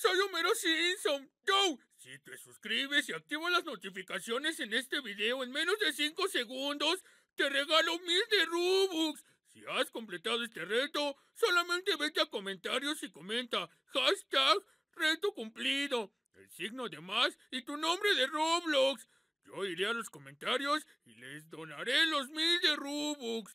soy Homero Simpson. Yo, si te suscribes y activas las notificaciones en este video en menos de 5 segundos, te regalo mil de Robux. Si has completado este reto, solamente vete a comentarios y comenta hashtag reto cumplido, el signo de más y tu nombre de Roblox. Yo iré a los comentarios y les donaré los mil de Robux.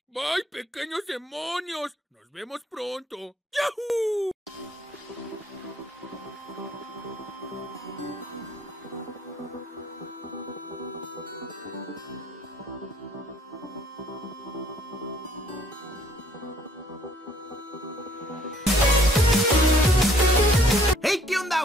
Bye, pequeños demonios. Nos vemos pronto. ¡Yahoo!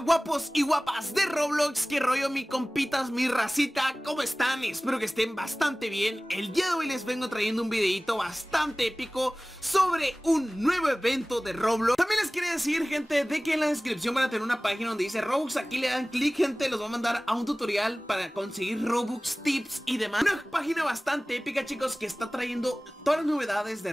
Guapos y guapas de Roblox, qué rollo mi compitas, mi racita, ¿cómo están? Espero que estén bastante bien. El día de hoy les vengo trayendo un videito bastante épico sobre un nuevo evento de Roblox. También les quería decir gente de que en la descripción van a tener una página donde dice Robux. Aquí le dan clic gente, los va a mandar a un tutorial para conseguir Robux, tips y demás. Una página bastante épica chicos que está trayendo todas las novedades de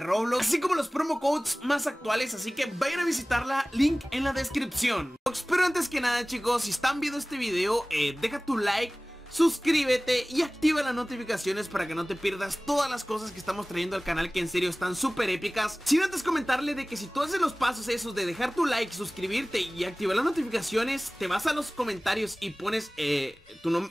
Roblox Así como los promo codes más actuales, así que vayan a visitarla, link en la descripción. Pero antes que nada chicos, si están viendo este video, eh, deja tu like Suscríbete y activa las notificaciones para que no te pierdas todas las cosas que estamos trayendo al canal que en serio están súper épicas. Sin antes comentarle de que si tú haces los pasos esos de dejar tu like, suscribirte y activar las notificaciones Te vas a los comentarios y pones eh, tu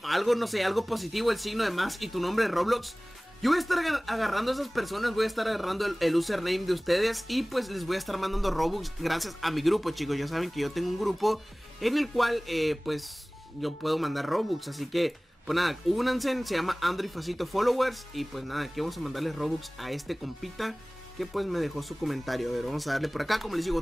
algo, no sé, algo positivo, el signo de más y tu nombre Roblox yo voy a estar agarrando a esas personas, voy a estar agarrando el, username de ustedes y pues les voy a estar mandando Robux gracias a mi grupo, chicos. Ya saben que yo tengo un grupo en el cual eh, pues yo puedo mandar Robux, así que pues nada, únanse, se llama Android Facito Followers y pues nada, aquí vamos a mandarle Robux a este compita que pues me dejó su comentario. A ver, vamos a darle por acá, como les digo,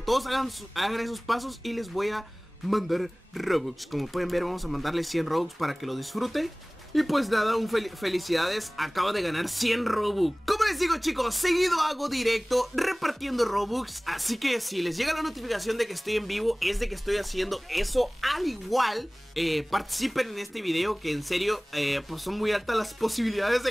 todos hagan, hagan esos pasos y les voy a mandar Robux. Como pueden ver, vamos a mandarle 100 Robux para que lo disfrute. Y pues nada, un felicidades, acaba de ganar 100 Robux. Como les digo chicos, seguido hago directo repartiendo Robux. Así que si les llega la notificación de que estoy en vivo Es de que estoy haciendo eso. Al igual, eh, participen en este video Que en serio, eh, pues son muy altas las posibilidades de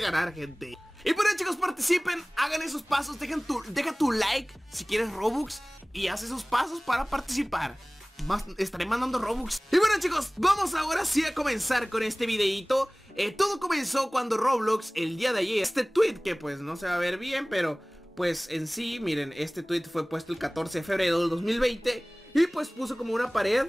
ganar gente. Y bueno chicos, participen, hagan esos pasos, dejen tu, deja tu like si quieres Robux y haz esos pasos para participar. Más, estaré mandando Robux. Y bueno chicos, vamos ahora sí a comenzar con este videito eh, Todo comenzó cuando Roblox el día de ayer Este tweet que pues no se va a ver bien pero pues en sí, miren, este tweet fue puesto el 14 de febrero del 2020 Y pues puso como una pared,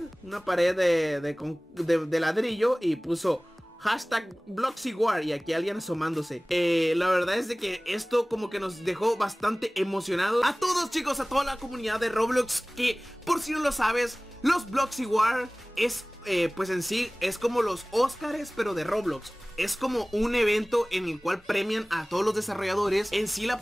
una pared de, de ladrillo y puso Hashtag Bloxywar y aquí alguien asomándose. Eh, La verdad es de que esto como que nos dejó bastante emocionados. A todos chicos, a toda la comunidad de Roblox Que por si no lo sabes Los Bloxywar es eh, pues en sí es como los Oscars pero de Roblox. Es como un evento en el cual premian a todos los desarrolladores. En sí la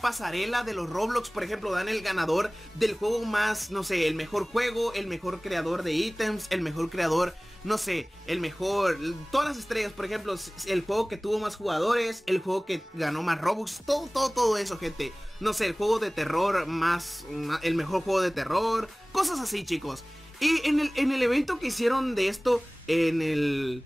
pasarela de los Roblox, por ejemplo, dan el ganador del juego más, no sé, el mejor juego, el mejor creador de ítems, el mejor creador no sé, el mejor, todas las estrellas, por ejemplo, el juego que tuvo más jugadores, el juego que ganó más Robux, todo, todo, todo eso, gente. No sé, el juego de terror más, el mejor juego de terror, cosas así, chicos. Y en el, en el evento que hicieron de esto, en el,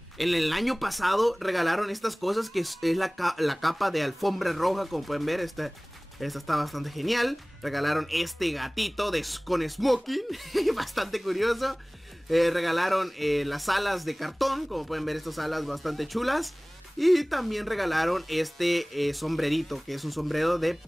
en el año pasado, regalaron estas cosas que es, la, la, capa de alfombra roja, como pueden ver, esta, esta está bastante genial. Regalaron este gatito de, con smoking, bastante curioso. Eh, regalaron eh, las alas de cartón, como pueden ver estas alas bastante chulas. Y también regalaron este eh, sombrerito, que es un sombrero de,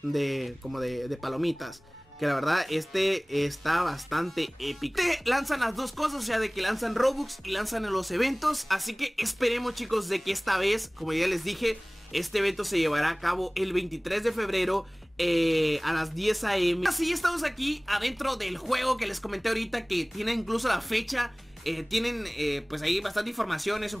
de, como de, palomitas. Que la verdad, este está bastante épico. Te lanzan las dos cosas, o sea, de que lanzan Robux y lanzan los eventos. Así que esperemos chicos de que esta vez, como ya les dije, este evento se llevará a cabo el 23 de febrero eh, a las 10 am Así estamos aquí adentro del juego que les comenté ahorita que tiene incluso la fecha eh, Tienen eh, pues ahí bastante información, es un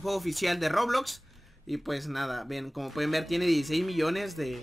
juego oficial de Roblox. Y pues nada, ven, como pueden ver tiene 16 millones de,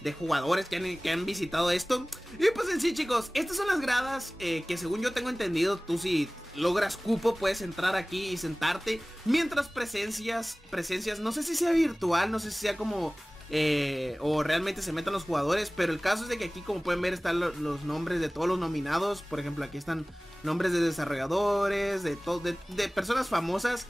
de jugadores que han, que han, visitado esto. Y pues en sí chicos, estas son las gradas que según yo tengo entendido Tú si logras cupo puedes entrar aquí y sentarte. Mientras presencias, presencias, no sé si sea virtual, no sé si sea como eh, o realmente se metan los jugadores. Pero el caso es de que aquí como pueden ver están los nombres de todos los nominados. Por ejemplo aquí están nombres de desarrolladores, de, de, de personas famosas.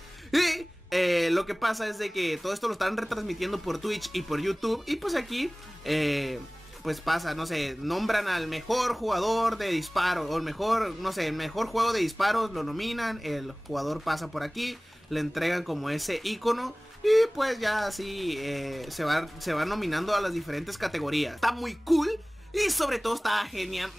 Y eh, lo que pasa es de que todo esto lo están retransmitiendo por Twitch y por YouTube. Y pues aquí... Eh, pues pasa, no sé, nombran al mejor jugador de disparo o el mejor, no sé, el mejor juego de disparos, lo nominan, el jugador pasa por aquí, le entregan como ese icono y pues ya así eh, se, va, se va nominando a las diferentes categorías. Está muy cool y sobre todo está genial.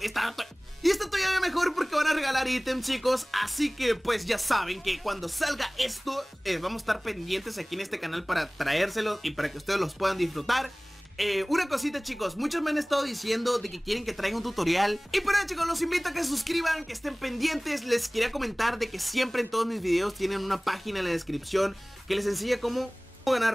Está, y está todavía mejor porque van a regalar ítems chicos Así que pues ya saben que cuando salga esto eh, Vamos a estar pendientes aquí en este canal para traérselos Y para que ustedes los puedan disfrutar eh, una cosita chicos, muchos me han estado diciendo de que quieren que traiga un tutorial. Y por eso chicos, los invito a que se suscriban, que estén pendientes. Les quería comentar de que siempre en todos mis videos tienen una página en la descripción Que les enseña cómo ganar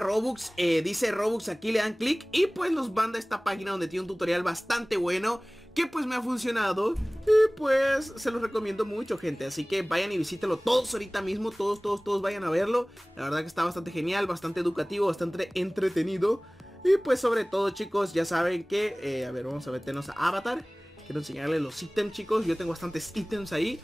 Robux, eh, dice Robux aquí le dan clic y pues los manda esta página donde tiene un tutorial bastante bueno que pues me ha funcionado. Y pues se los recomiendo mucho gente. Así que vayan y visítenlo todos ahorita mismo. Todos todos todos vayan a verlo. La verdad que está bastante genial bastante educativo bastante entretenido y pues sobre todo chicos, ya saben que, eh, a ver, vamos a meternos a Avatar. Quiero enseñarles los ítems chicos, yo tengo bastantes ítems ahí.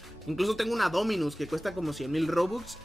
Incluso tengo una Dominus que cuesta como 100 mil Robux.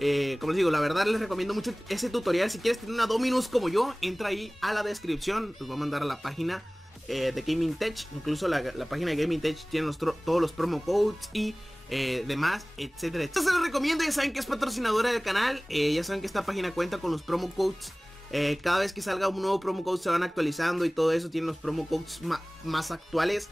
Eh, como les digo, la verdad les recomiendo mucho ese tutorial. Si quieres tener una Dominus como yo, entra ahí a la descripción. Los voy a mandar a la página eh, de Gaming Tech. Incluso la, página de Gaming Tech tiene todos los promo codes y demás, etcétera. Esto se los recomiendo, ya saben que es patrocinadora del canal. ya saben que esta página cuenta con los promo codes eh, cada vez que salga un nuevo promo code se van actualizando y todo eso tiene los promo codes más actuales.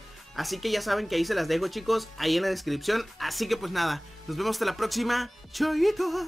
Así que ya saben que ahí se las dejo chicos, ahí en la descripción. Así que pues nada, nos vemos hasta la próxima. Choito.